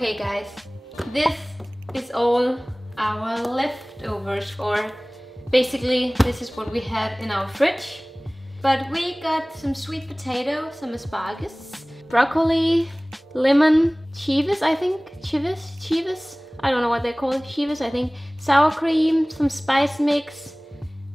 Okay guys, this is all our leftovers or basically this is what we have in our fridge. But we got some sweet potato, some asparagus, broccoli, lemon, chives I think, chives, chives, I don't know what they call it, chives I think, sour cream, some spice mix,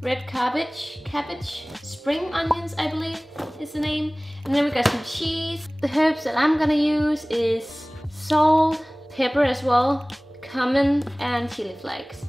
red cabbage, cabbage, spring onions I believe is the name, and then we got some cheese. The herbs that I'm gonna use is salt, pepper as well, cumin and chili flakes.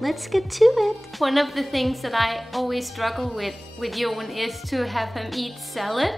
Let's get to it. One of the things that I always struggle with with Joen is to have him eat salad.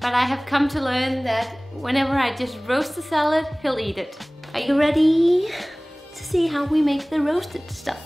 But I have come to learn that whenever I just roast the salad, he'll eat it. Are you ready to see how we make the roasted stuff?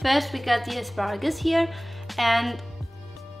First we got the asparagus here and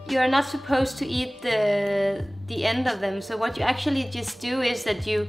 you're not supposed to eat the, the end of them. So what you actually just do is that you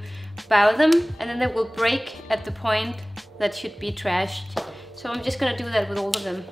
bow them and then they will break at the point that should be trashed. So I'm just gonna do that with all of them.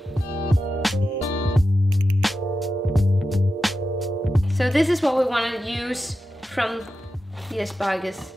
So this is what we wanna use from the asparagus.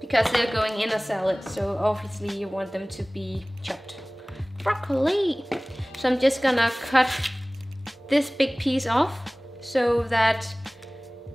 Because they're going in a salad, so obviously you want them to be chopped. Broccoli! So I'm just gonna cut this big piece off so that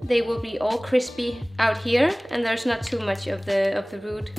they will be all crispy out here and there's not too much of the of the root.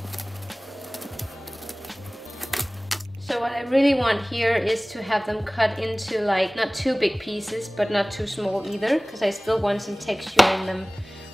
So what I really want here is to have them cut into like not too big pieces but not too small either because I still want some texture in them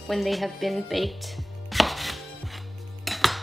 when they have been baked.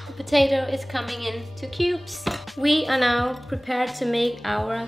The potato is coming into cubes. We are now prepared to make our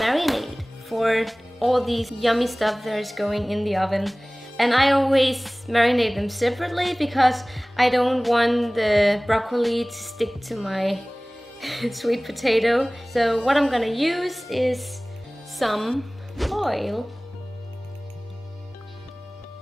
marinade for all these yummy stuff that is going in the oven. And I always marinate them separately because I don't want the broccoli to stick to my sweet potato. So what I'm gonna use is some oil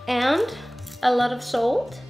and a lot of salt.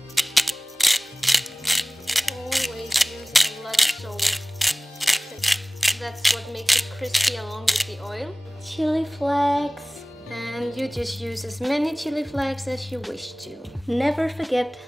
That's what makes it crispy along with the oil. Chili flakes. And you just use as many chili flakes as you wish to. Never forget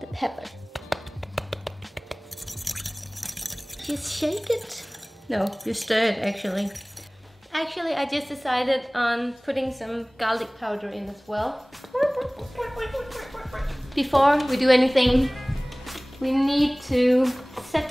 the pepper. Just shake it. No, you stir it actually. Actually, I just decided on putting some garlic powder in as well. Before we do anything, we need to set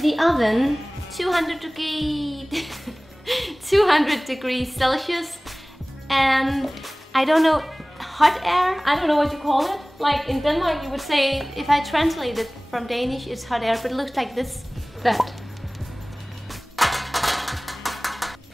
the oven 200 degrees 200 degrees Celsius. And I don't know hot air I don't know what you call it. Like in Denmark you would say if I translate it from Danish it's hot air but it looks like this. That.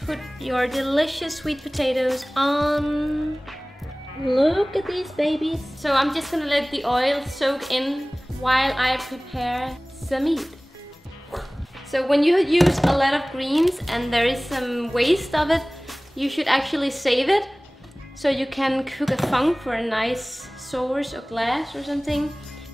Put your delicious sweet potatoes on. Look at these babies. So I'm just gonna let the oil soak in while I prepare some meat so when you use a lot of greens and there is some waste of it, you should actually save it so you can cook a fung for a nice sauce or glass or something.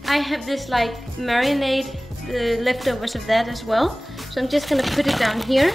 I have this like marinade, the leftovers of that as well. So I'm just gonna put it down here.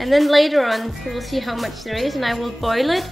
And then later on, we will see how much there is and I will boil it.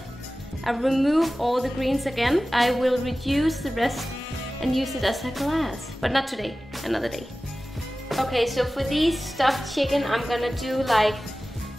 I remove all the greens again. I will reduce the rest and use it as a glass, but not today, another day. Okay, so for these stuffed chicken, I'm gonna do like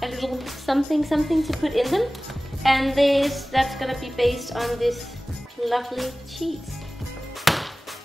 a little something something to put in them. And this, that's gonna be based on this lovely cheese.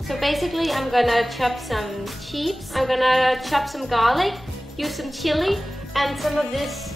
So basically I'm gonna chop some cheese, I'm gonna chop some garlic, use some chili, and some of this,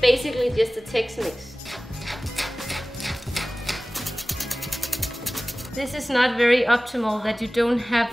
basically just a Tex-Mix. This is not very optimal that you don't have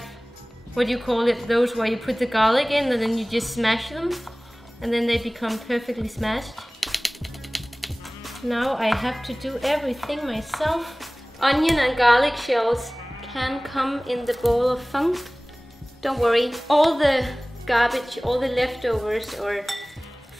what do you call it, those where you put the garlic in and then you just smash them and then they become perfectly smashed. Now I have to do everything myself. Onion and garlic shells can come in the bowl of fung. Don't worry, all the garbage, all the leftovers or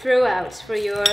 throwouts for your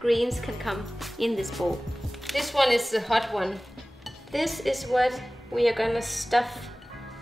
greens can come in this bowl. This one is the hot one. This is what we are gonna stuff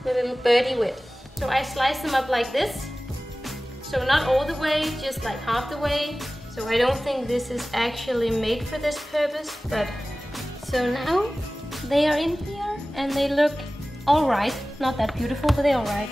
the little birdie with. So I slice them up like this. So not all the way, just like half the way. So I don't think this is actually made for this purpose, but so now they are in here and they look alright. Not that beautiful, but they're alright.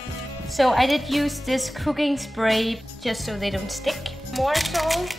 So I did use this cooking spray just so they don't stick. More salt.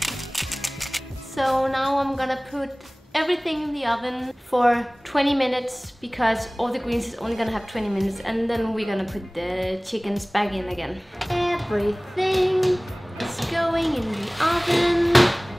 So now I'm gonna put everything in the oven for 20 minutes because all the greens is only gonna have 20 minutes and then we're gonna put the chickens back in again. Everything is going in the oven.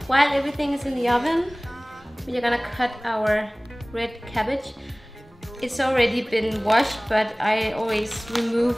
While everything is in the oven, we're gonna cut our red cabbage. It's already been washed, but I always remove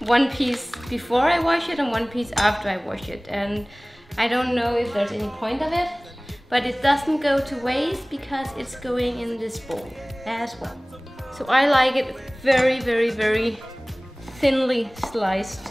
one piece before I wash it and one piece after I wash it. And I don't know if there's any point of it, but it doesn't go to waste because it's going in this bowl as well. So I like it very, very, very thinly sliced.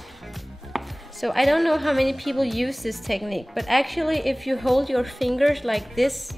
So I don't know how many people use this technique, but actually if you hold your fingers like this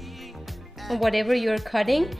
on whatever you're cutting,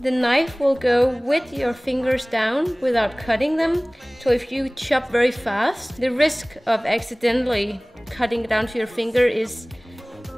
the knife will go with your fingers down without cutting them. So if you chop very fast, the risk of accidentally cutting down to your finger is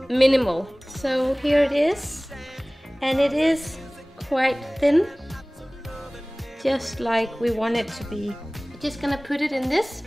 minimal. So here it is, and it is quite thin, just like we want it to be. Just gonna put it in this.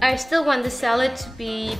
I still want the salad to be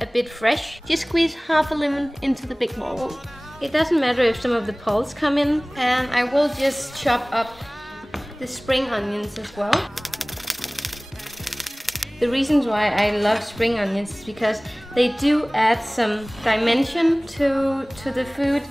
a bit fresh. Just squeeze half a lemon into the big bowl. It doesn't matter if some of the pulps come in, and I will just chop up the spring onions as well. The reasons why I love spring onions is because they do add some dimension to, to the food,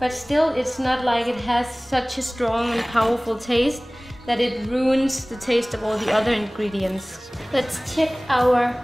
but still it's not like it has such a strong and powerful taste that it ruins the taste of all the other ingredients. Let's check our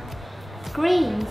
greens.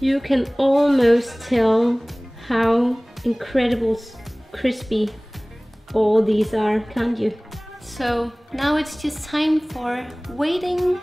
You can almost tell how incredible crispy all these are, can't you? So now it's just time for waiting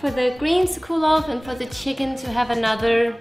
for the greens to cool off and for the chicken to have another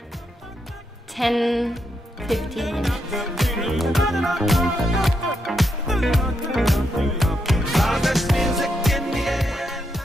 10 15 minutes.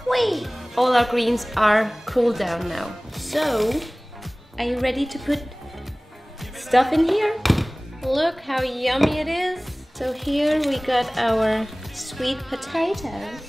Wait! All our greens are cooled down now. So, are you ready to put stuff in here? Look how yummy it is. So here we got our sweet potatoes.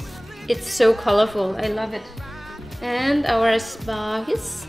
It's so colorful, I love it and our asparagus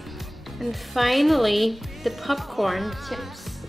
and finally the popcorn chips.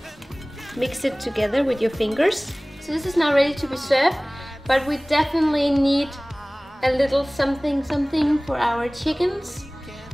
Mix it together with your fingers. So this is now ready to be served but we definitely need a little something something for our chickens.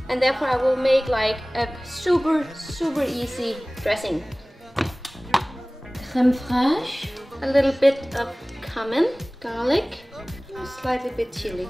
And therefore I will make like a super super easy dressing. Creme fraiche a little bit of cumin garlic a slightly bit chili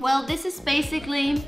well, this is basically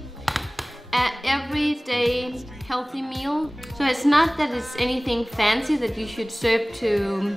an everyday healthy meal. So it's not that it's anything fancy that you should serve to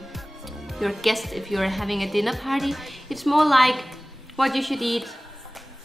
your guests if you're having a dinner party. It's more like what you should eat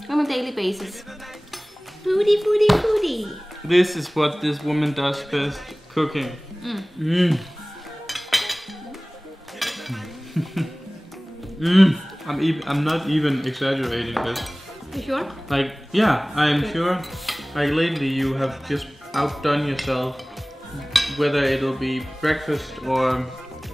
on a daily basis. Foodie, foodie, foodie. This is what this woman does best, cooking. Mm. Mm. mm. I'm, even, I'm not even exaggerating this. You sure? Like, yeah, I'm okay. sure. Like lately you have just outdone yourself. Whether it'll be breakfast or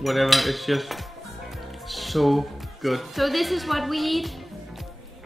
whatever, it's just so good. So this is what we eat.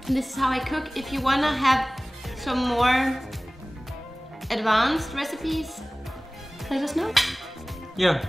and This is how I cook. If you wanna have some more advanced recipes, let us know. Yeah.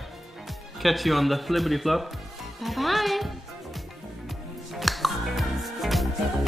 Catch you on the flippity flop. Bye bye.